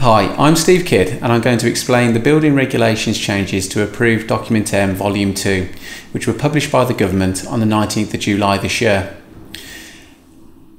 Hi, I'm Steve Kidd and I'm going to explain the building regulations changes to approved Document M Volume 2, which were published by the government on the 19th of July this year.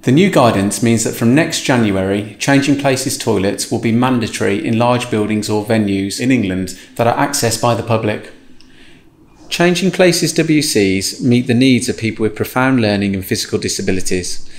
The new guidance means that from next January, changing places toilets will be mandatory in large buildings or venues in England that are accessed by the public. Changing Places WCs meet the needs of people with profound learning and physical disabilities.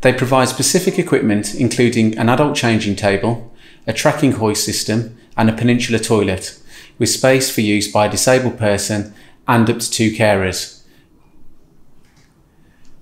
They provide specific equipment including an adult changing table, a tracking hoist system and a peninsula toilet, with space for use by a disabled person and up to two carers.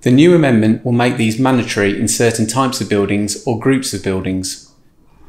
The new amendment will make these mandatory in certain types of buildings or groups of buildings.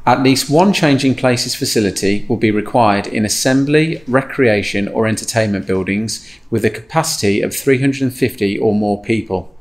At least one changing places facility will be required in assembly, recreation or entertainment buildings with a capacity of 350 or more people,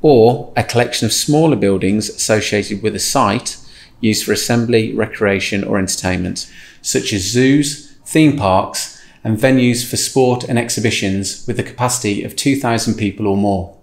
or a collection of smaller buildings associated with a site used for assembly, recreation or entertainment, such as zoos, theme parks and venues for sport and exhibitions with a capacity of 2,000 people or more.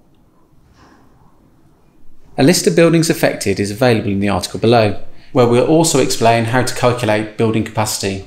A list of buildings affected is available in the article below, where we'll also explain how to calculate building capacity.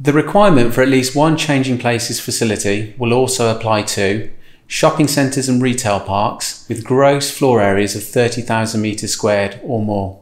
The requirement for at least one changing places facility will also apply to shopping centres and retail parks with gross floor areas of 30,000 metres squared or more.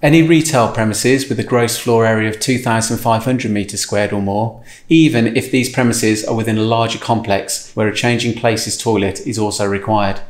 Any retail premises with a gross floor area of 2,500 metres squared or more, even if these premises are within a larger complex where a changing places toilet is also required.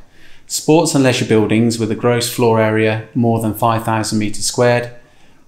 Sports and leisure buildings with a gross floor area more than 5,000 metres squared,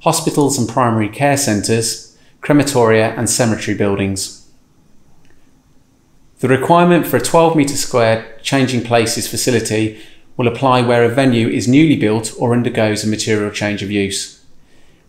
hospitals and primary care centres, crematoria and cemetery buildings. The requirement for a 12 metre squared changing places facility will apply where a venue is newly built or undergoes a material change of use.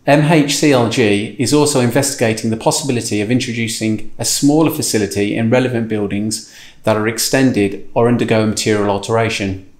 MHCLG is also investigating the possibility of introducing a smaller facility in relevant buildings that are extended or undergo a material alteration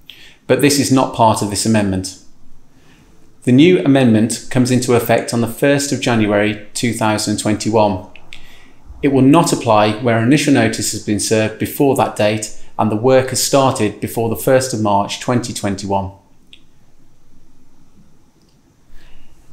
but this is not part of this amendment. The new amendment comes into effect on the 1st of January 2021. It will not apply where initial notice has been served before that date and the work has started before the 1st of March 2021.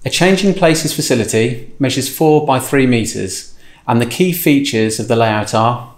A changing places facility measures 4 by 3 metres and the key features of the layout are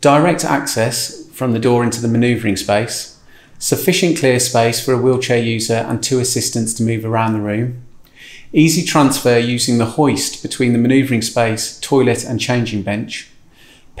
direct access from the door into the manoeuvring space, sufficient clear space for a wheelchair user and two assistants to move around the room, easy transfer using the hoist between the manoeuvring space, toilet and changing bench,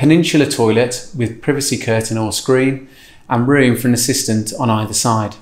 peninsula toilet with privacy curtain or screen, and room for an assistant on either side.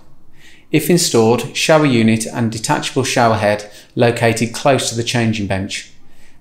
If installed, shower unit and detachable shower head located close to the changing bench.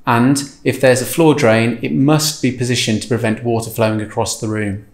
And if there's a floor drain, it must be positioned to prevent water flowing across the room.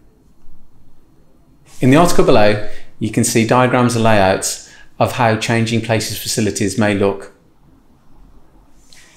In the article below, you can see diagrams and layouts of how changing places facilities may look.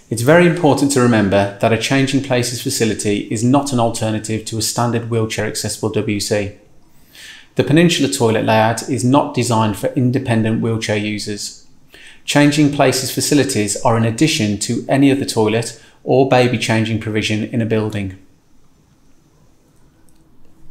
It's very important to remember that a changing places facility is not an alternative to a standard wheelchair accessible WC. The Peninsula toilet layout is not designed for independent wheelchair users. Changing places facilities are in addition to any other toilet or baby changing provision in a building.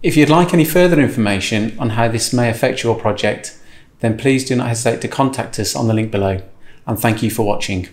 If you'd like any further information on how this may affect your project, then please do not hesitate to contact us on the link below. And thank you for watching.